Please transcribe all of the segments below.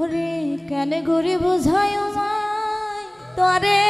ওরে কেন ঘুরে বোঝায় আমায় তরে?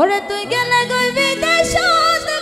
ওরে তুই গেলে গই বিদেশ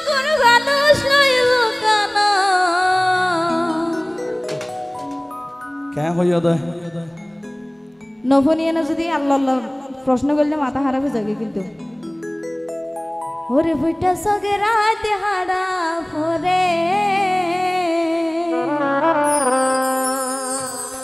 কোন মানুষ লইব কেন কেন হইয়া দে? নফনিয়ে না যদি আল্লাহ আল্লাহ প্রশ্ন করলে মাথা খারাপ হয়ে যাবে কিন্তু। ওরে ফুটা সগে রাত হারা ফরে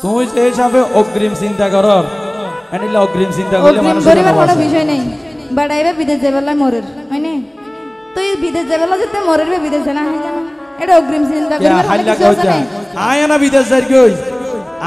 তুমি যে হিসাবে অগ্রিম চিন্তা করো এনিলে অগ্রিম চিন্তা করলে মানুষ করিবার কোনো বিষয় নেই। বাড়াইবে বিদেশ যাবেলা মরের হয়নি তুই বিদেশ যাবেলা যেতে মরের বে বিদেশ না হয় এটা অগ্রিম চিন্তা করিবার কোনো কিছু নাই? আয় না বিদেশ যাই গই।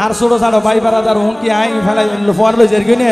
আর ছোট ছাড়ো ভাই বারাদার হুন কি আই ফেলাই ফোয়ার লই যাই গই নে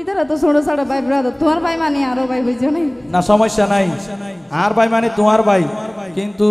ইতারা তো ছোট ছোট ভাই ব্রাদার তোমার ভাই মানে আরও ভাই বুঝছ নাই? না সমস্যা নাই। আর ভাই মানে তোমার ভাই। কিন্তু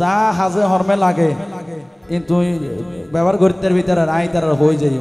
যা হাজে হরমে লাগে, কিন্তু ব্যবহার করতে ভিতরে আই তার হয়ে যাই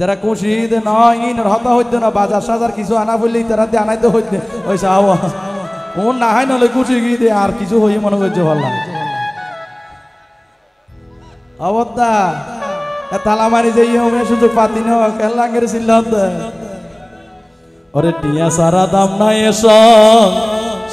তারা খুশি দে না ইন হতা হইতে না, বাজার সাজার কিছু আনা বললে তারা দিয়ে আনাইতে হইতে। ওই চাও ও না হয় নলে খুশি গিয়ে দে, আর কিছু হই মনে করছে ভালো লাগে। অবদ্দা তালা মারি যাই হবে সুযোগ পাতি না কেলা করে ওরে টিয়া সারা দাম নাই এস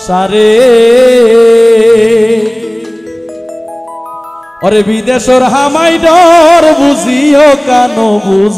সারে। ওরে বিদেশর হামাই ডর বুঝিও কান বুঝ?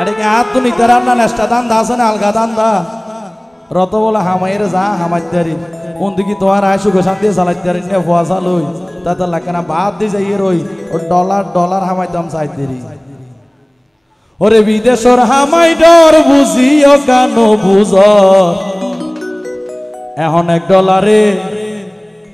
আরে কি হাত তুমি তার না নেস্টা দান দা আছে না, আলগা দান দা রত বলে হামাইয়ের যা হামাইতারি। কোন দিকে তোমার আয় সুখ শান্তি চালাইতারি নে ফুয়াশা লই তাতে লাগে না বাদ দিয়ে যাই রই, ও ডলার ডলার হামাইতাম চাইতেরি। ওরে বিদেশর হামাই ডর বুঝিও কান বুঝ? এখন এক ডলারে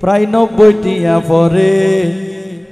প্রায় নব্বই টিয়া পরে।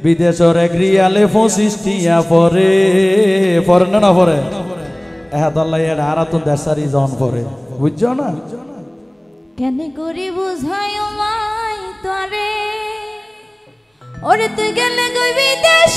বিদেশর এক রিয়ালে পঁচিশ টিয়া পরে। পরে না পরে? না? ওরে তুই গেলে গই বিদেশ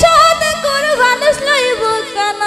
কোন মানুষ লইব কেন?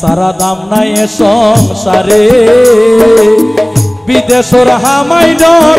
সারা দাম নাই সংসারে। বিদেশর হামাইডর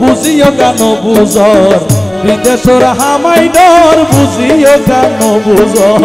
বুঝিও কেন বুঝর? বিদেশর হামাইডর বুঝিও কেন বুঝর?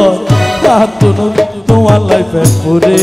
তোমার লাইফে পুরে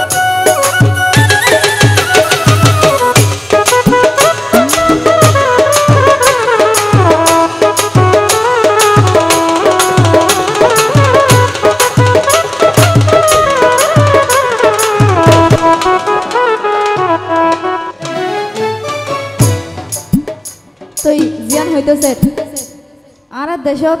আর দেশত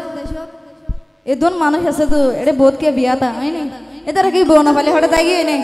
এদন মানুষ আছে তো এটা বোধকে বিয়াতা হয় নাই এটার কি বউ না পালে হঠাৎ আগে নেই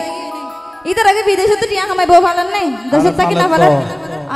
ইতার আগে বিদেশে তো টিয়া কামাই বউ পালান নাই দেশত থাকি না পালান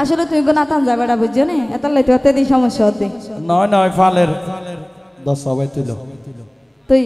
আসলে তুই গো নাতান যাবেটা বুঝছ না? এত লাইতে হতে দি সমস্যা হতে নয় নয় ফালের। দশ সবাই তুই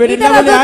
বেড়ি না ইতারা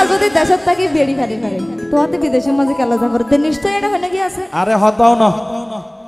আই যদি টিয়া দেশত থাকি বেড়ি ফেলে ফেলে। তো হাতে বিদেশের মাঝে কেলা যাবার তে নিশ্চয় এটা হয় নাকি আছে? আরে হতাও না।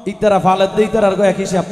ইতারা ফালের দিয়ে ইতারা আর কো এক হিসাব?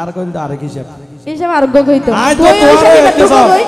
আর কই তো আরেক হিসাব। এইসব আরোগ্য কইতো আয় তো। কই।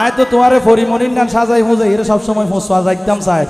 আয় তো তোমারে ফরিমনির নাম সাজাই মুজাই এরা সব সময় ফসওয়া যাইতাম চাই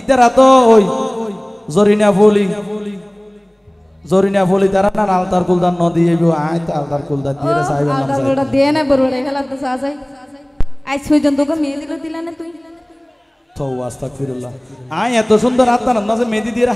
ইতারা তো ওই জরিনা ফুলি। জরিনা ফুলি তারা না আলতার কুলদার নদী এবো আয় তো আলতার কুলদার দিয়ে রে আলাদা চাই বড় দিয়ে না বড় বড় খেলা তো সাজাই। আজ সুজন তোকে মেয়ে দিল দিলা না তুই। আয় এত সুন্দর মেহেদি দিয়ে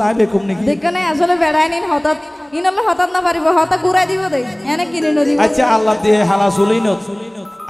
তাই বেকুম নাকি? দেখো না আসলে বেড়াই নিন হঠাৎ ইনলে হঠাৎ না পারিব হঠাৎ ঘুরাই দিব দেই। এনে কিনে নদী আচ্ছা আল্লাহ দিয়ে হালা চুলি নত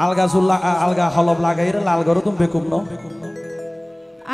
আলগা চুল আলগা হলব লাগাই রে লাল গরো তুমি বেকুম ন।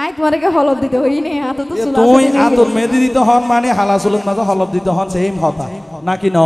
আই তোমারে কে হলদ দিতে হই নে হাত তো চুলা তুই আতর মেহেদি দিতে হন মানে হালা চুলত মাঝে হলব দিতে হন সেম হতা। নাকি ন?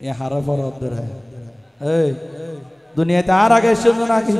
এ হারা পর অদ্দের হ্যাঁ এই দুনিয়াতে আর আগে এসেছ নাকি?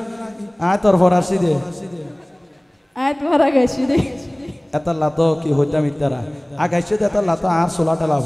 আয় তোর পর দে আসি দে এত লাত কি হইতাম ইতারা আগাইছে এত লাত আর সোলা টেলা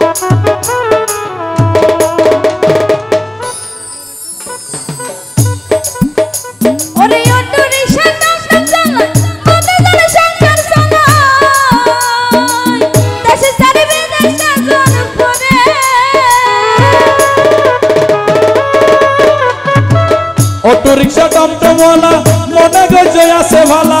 অটো রিক্সা টমটমওয়ালা মনে গজে আছে ভালা।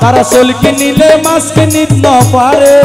তারা সলকি নিলে মাস্ক নিত না পারে।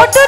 অটো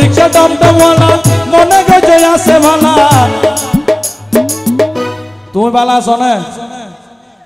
রিক্সা টমটমওয়ালা মনে গজে আছে ভালা। তুমি বালা আছো না?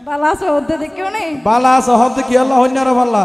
বালা আছে দেখেও নেই বালা আছো কি আল্লাহ হইনার ভালা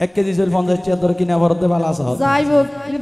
এক কেজি চল পঞ্চাশ ধরে কিনা ভরতে বালা আছো যাইব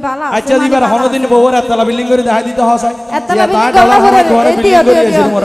বালা আচ্ছা দিবার হনদিন বউর এতলা বিল্ডিং করে দেখাই দিতে হসাই এতলা বিল্ডিং এই দিও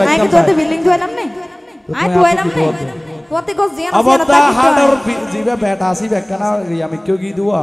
আই কি তোতে বিল্ডিং ধুই নাম নেই আই ধুই নাম তোতে অবতা হাডর জিবে বেটা আসি বেকানা আমি কেউ গি দুয়া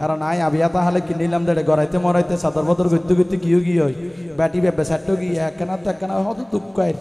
কারণ আই আবিয়া তাহলে কিনিলাম দেড়ে গড়াইতে মরাইতে সাদর বদর গইতে গইতে কিও গি হই। ব্যাটি বেবে সাট্টো গি একখানা তো একখানা হত দুঃখ আই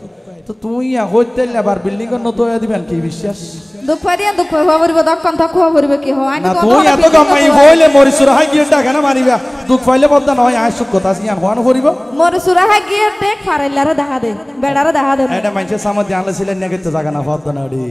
তো তুই হইতে লেবার বিল্ডিং এর নতো দিবেন কি বিশ্বাস? দুঃখ পারিয়া দুঃখ হওয়া পড়িব দক্ষণ তক হওয়া পড়িব কি হয়? না তুই এত কামাই হইলে মরিসুর হাই গিয়ে টাকা না মারিবা। দুঃখ পাইলে বদা নয় আয় সুখ কথা সিয়ান হওয়ানো করিব? মোর সুরাহা গিয়ে ফারাইলারে দেখা দে বেড়ারে দেখা দে। এটা মানুষের সামনে জানলে ছিলেন না জায়গা না বদা না ওডি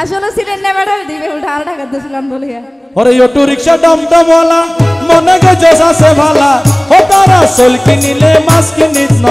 আসলে সিলেন না বেড়া দিবে উল্টা আর টাকা দিছিলাম বলিয়া। ওরে অটো রিক্সা ডমডমওয়ালা মনে গো জোশ আছে ভালা। ও তারা সলকি নিলে মাছ কিনিত ন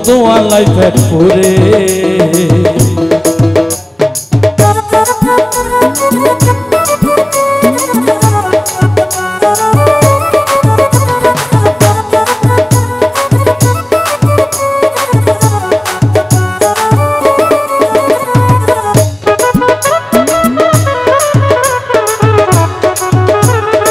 আতনো তো আলাই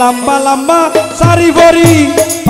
লম্বা লাম্বা সারি ভরি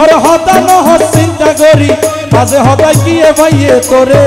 ওর হতা নহ চিন্তা করি মাঝে হতাই গিয়ে ভাইয়ে তোরে?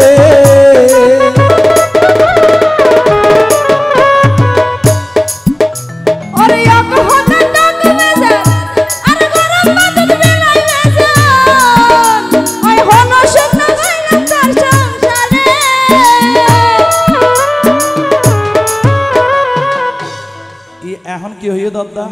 এখন কি হইয়ে দদ্দা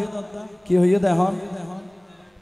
কি হইয়ে এখন?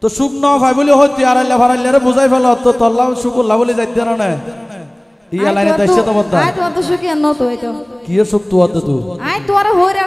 তো সুখ ন ভাই বলে হইতে আর আল্লাহ ভাড়াইলে রে বুঝাই ফেল তো তল্লা সুখ উল্লাহ বলে যাইতে না ই লাইনে দাইছে তো বদ্দা আই তো সুখী ন তো হইতো কি সুখ তু হতে তুই? আই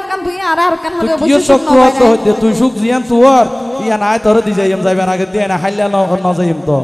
কান তুই আর আর কান হলে কি সুখ তু হতে হইতে? তুই সুখ জিয়ান তুয়ার ইয়া নাই তোর দি যাইম যাইবেন আগে দিয়ে না হাইলা ন ন যাইম তো।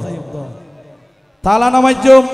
তালা নামাইজম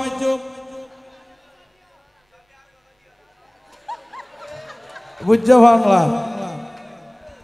বুঝছ বাংলা?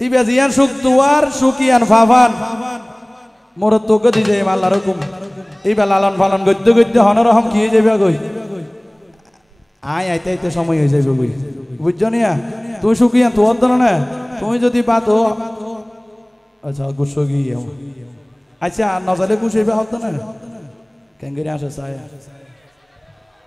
ইবে জিয়ান সুখ তুয়ার সুখিয়ান ভাবান। মোর তোকে দি যাই আল্লাহর হুকুম। এইবা লালন পালন গদ্য গদ্য হনরহম কি হয়ে যাবে গই আয় আইতে আইতে সময় হয়ে যাবে গই বুঝছ নিয়া? তুই সুখিয়া তোর ধর না? তুমি যদি বাদ হো। আচ্ছা গুসো গিয়ে আচ্ছা নজরে গুছাইবে হতো না? কেঙ্গেরি আসে চায়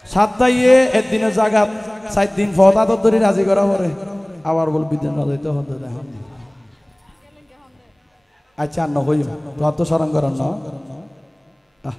সাতটাইয়ে একদিনের জাগাত সাত দিন ফতা তো ধরে রাজি করা পরে। আবার বল বিদ্যুৎ নজাইতে হতো দেখুন আচ্ছা ন হইব তোমার তো স্মরণ না।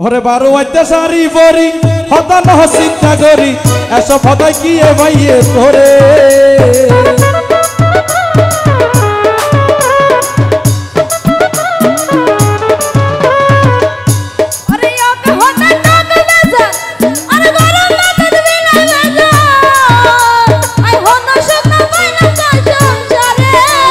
ওরে বারো অত্যাচারী বরি হতা নহ চিন্তা করি এসব হতা কি এ ভাইয়ে তোরে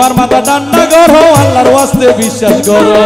তোমার মাথা ঠান্ডা করো আল্লাহর ওয়াস্তে বিশ্বাস করো।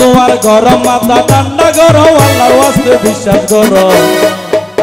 তোমার গরম মাথা ঠান্ডা করো আল্লাহর ওয়াস্তে বিশ্বাস করো।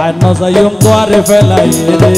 আর নজাইম তোয়ারে ফেলাই রে।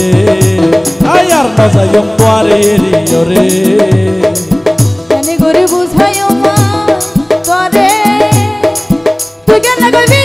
আই আর নজাইম তোয়ারে এরিও রে। করে বুঝাইও মা করে তুই কেন কইবি?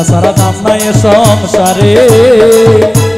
ইয়া সারা দাম নাই সংসারে।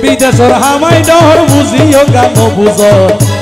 বিদেশর হামাই ডর বুঝিও গান বুঝ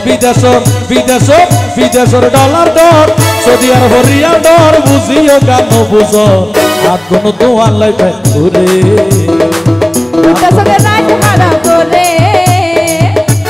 বিদেশর বিদেশর বিদেশর ডলার ডর সৌদি আরব রিয়াল ডর বুঝিও গান বুঝ হাত কোন তোমার লাইফে ঘুরে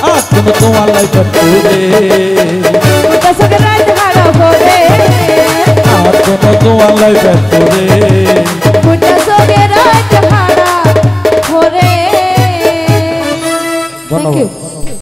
হাত কোন তোমার লাইফে ঘুরে হাত কোন তোমার লাইফে ঘুরে ফুটা সগে